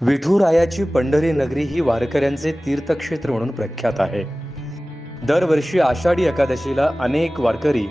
विठुरायाची पंढरी नगरी ही वारकऱ्यांचे तीर्थक्षेत्र म्हणून प्रख्यात आहे. दरवर्षी आषाढी एकादशीला अनेक वारकरी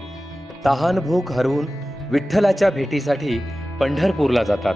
तहानभूक हरवून विठ्ठलाच्या भेटीसाठी पंढरपूरला जातात.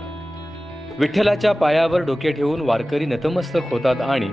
विठ्ठलाच्या पायावर डोके ठेवून वारकरी नतमस्तक होतात आणि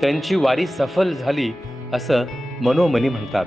त्यांची वारी सफल झाली असं मनोमनी म्हणतात.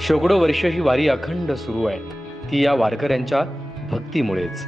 शेकडो वर्ष ही वारी अखंड सुरू आहे. ती या वारकऱ्यांच्या भक्तीमुळेच.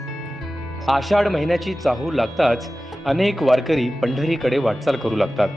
आषाढ महिन्याची चाहूल लागताच अनेक वारकरी पंढरीकडे वाटचाल करू लागतात.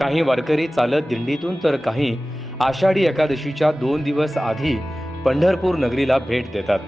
काही वारकरी चालत दिंडीतून तर काही आषाढी एकादशीच्या दोन दिवस आधी पंढरपूर नगरीला भेट देतात.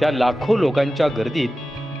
त्या लाखो लोकांच्या गर्दीत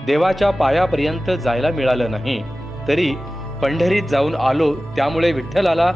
देवाच्या पायापर्यंत जायला मिळालं नाही तरी पंढरीत जाऊन आलो त्यामुळे विठ्ठलाला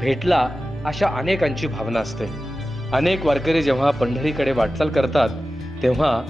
भेटला अशा अनेकांची भावना असते. अनेक वारकरी जेव्हा पंढरीकडे वाटचाल करतात तेव्हा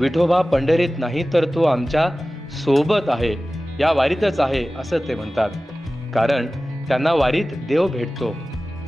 विठोबा पंढरीत नाही तर तो आमच्यासोबत आहे या वारीतच आहे असं ते म्हणतात. कारण त्यांना वारीत देव भेटतो.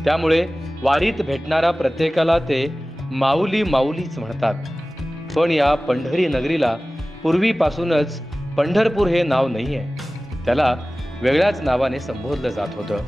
त्यामुळे वारीत भेटणारा प्रत्येकाला ते माऊली माऊलीच म्हणतात. पण या पंढरी नगरीला पूर्वीपासूनच पंढरपूर हे नाव नाही आहे त्याला वेगळ्याच नावाने संबोधलं जात होतं.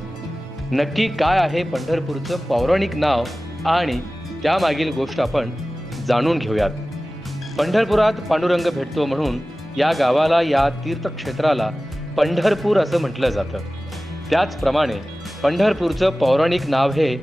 नक्की काय आहे पंढरपूरचं पौराणिक नाव आणि त्यामागील गोष्ट आपण जाणून घेऊयात. पंढरपुरात पांडुरंग भेटतो म्हणून या गावाला या तीर्थक्षेत्राला पंढरपूर असं म्हटलं जातं. त्याचप्रमाणे पंढरपूरचं पौराणिक नाव हे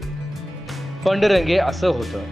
पंडरंगे असं होतं.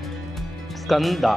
स्कंदा.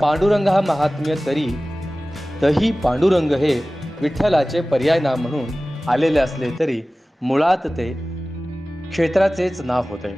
पांडुरंग हा महात्म्य तरी तही पांडुरंग हे विठ्ठलाचे पर्याय नाव म्हणून आलेले असले तरी मुळात ते क्षेत्राचेच नाव होते.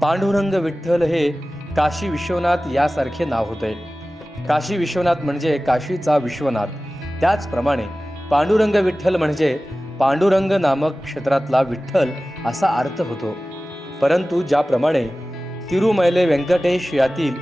पांडुरंग विठ्ठल हे काशी विश्वनाथ यासारखे नाव होते. काशी विश्वनाथ म्हणजे काशीचा विश्वनाथ. त्याचप्रमाणे पांडुरंग विठ्ठल म्हणजे पांडुरंग नामक क्षेत्रातला विठ्ठल असा अर्थ होतो. परंतु ज्याप्रमाणे तिरुमैले व्यंकटेश यातील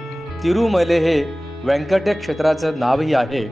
तिरुमैले हे व्यंकटे क्षेत्राचं नावही आहे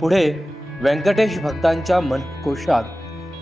पुढे व्यंकटेश भक्तांच्या मनकोशात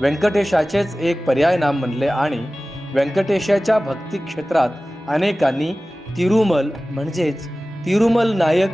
व्यंकटेशाचेच एक पर्याय नाम म्हणले आणि व्यंकटेशाच्या भक्ती क्षेत्रात अनेकांनी तिरुमल म्हणजेच तिरुमल नायक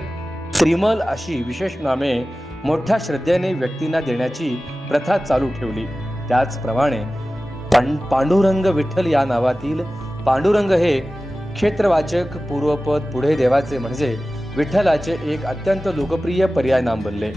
त्रिमल अशी विशेष नामे मोठ्या श्रद्धेने व्यक्तींना देण्याची प्रथा चालू ठेवली. त्याचप्रमाणे पांडुरंग विठ्ठल या नावातील पांडुरंग हे क्षेत्रवाचक पूर्वपद पुढे देवाचे म्हणजे विठ्ठलाचे एक अत्यंत लोकप्रिय पर्याय नाम बनले.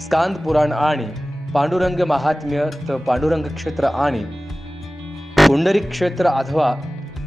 स्कांद पुराण आणि पांडुरंग महात्म्य तर पांडुरंग क्षेत्र आणि पुंडरिक क्षेत्र अथवा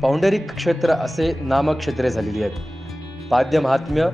पौंडरिक क्षेत्र असे नामक्षेत्रे झालेली आहेत. पाद्य महात्म्य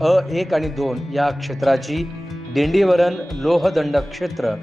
अ एक आणि दोन या क्षेत्राची डेंडीवरण लोहदंड क्षेत्र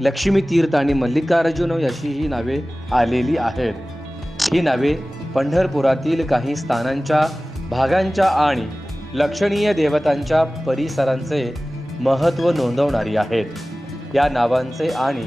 लक्ष्मी तीर्थ आणि मल्लिकार्जुन अशी ही नावे आलेली आहेत. ही नावे पंढरपुरातील काही स्थानांच्या भागांच्या आणि लक्षणीय देवतांच्या परिसरांचे महत्त्व नोंदवणारी आहेत. या नावांचे आणि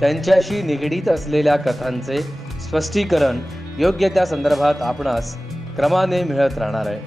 त्यांच्याशी निगडीत असलेल्या कथांचे स्पष्टीकरण योग्य त्या संदर्भात आपणास क्रमाने मिळत राहणार आहे.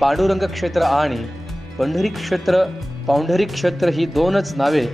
पांडुरंग क्षेत्र आणि पंढरी क्षेत्र पांढरी क्षेत्र ही दोनच नावे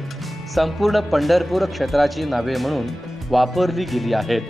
संपूर्ण पंढरपूर क्षेत्राची नावे म्हणून वापरली गेली आहेत.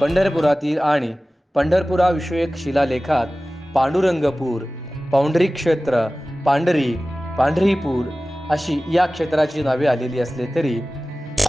पंढरपुरातील आणि पंढरपुराविषयक शिलालेखात पांडुरंगपूर पांढरी क्षेत्र पांढरी पांढरीपूर अशी या क्षेत्राची नावे आलेली असले तरी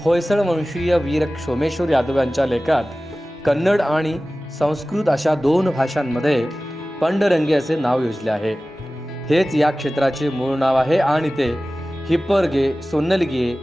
होयसळ वंशीय वीर सोमेश्वर यादव यांच्या लेखात कन्नड आणि संस्कृत अशा दोन भाषांमध्ये पंडरंगी असे नाव योजले आहे. हेच या क्षेत्राचे मूळ नाव आहे आणि ते हिप्परगे सोन्नलगे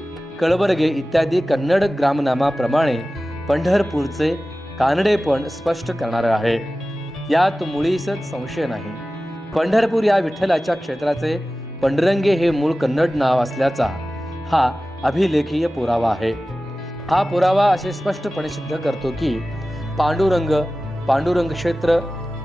कळबरगे इत्यादी कन्नड ग्रामनामाप्रमाणे पंढरपूरचे कानडेपण स्पष्ट करणार आहे. यात मुळीसच संशय नाही. पंढरपूर या विठ्ठलाच्या क्षेत्राचे पंडरंगे हे मूळ कन्नड नाव असल्याचा हा अभिलेखीय पुरावा आहे. हा पुरावा असे स्पष्टपणे सिद्ध करतो की पांडुरंग पांडुरंग क्षेत्र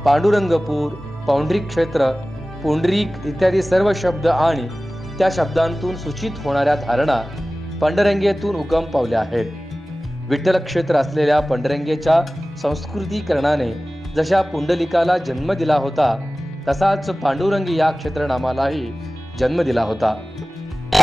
पांडुरंगपूर पौंड्रिक क्षेत्र पुंडरीक इत्यादी सर्व शब्द आणि त्या शब्दांतून सूचित होणाऱ्या धारणा पंडरंगेतून उगम पावल्या आहेत. विठ्ठल क्षेत्र असलेल्या पंडरंगेच्या संस्कृतीकरणाने जशा पुंडलिकाला जन्म दिला होता तसाच पांडुरंग या क्षेत्रनामालाही जन्म दिला होता.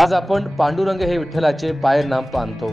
आज आपण पांडुरंग हे विठ्ठलाचे पायर नाम पाहतो.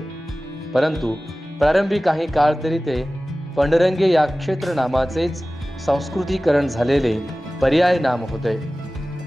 परंतु प्रारंभी काही काळ तरी ते पंडरंगे या क्षेत्र नामाचेच संस्कृतीकरण झालेले पर्याय नाम होते.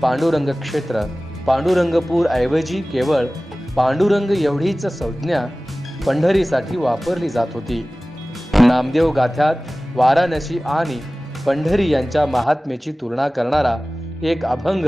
पांडुरंग क्षेत्र पांडुरंगपूर ऐवजी केवळ पांडुरंग एवढीच संज्ञा पंढरीसाठी वापरली जात होती. नामदेव गाथ्यात वाराणसी आणि पंढरी यांच्या महात्म्याची तुलना करणारा एक अभंग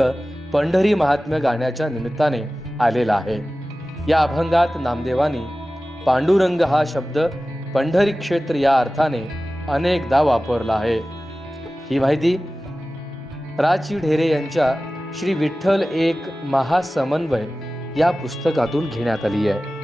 पंढरी महात्म्य गाण्याच्या निमित्ताने आलेला आहे. या अभंगात नामदेवानी पांडुरंग हा शब्द पंढरी क्षेत्र या अर्थाने अनेकदा वापरला आहे. ही माहिती प्राची ढेरे यांच्या श्री विठ्ठल एक महासमन्वय या पुस्तकातून घेण्यात आली आहे.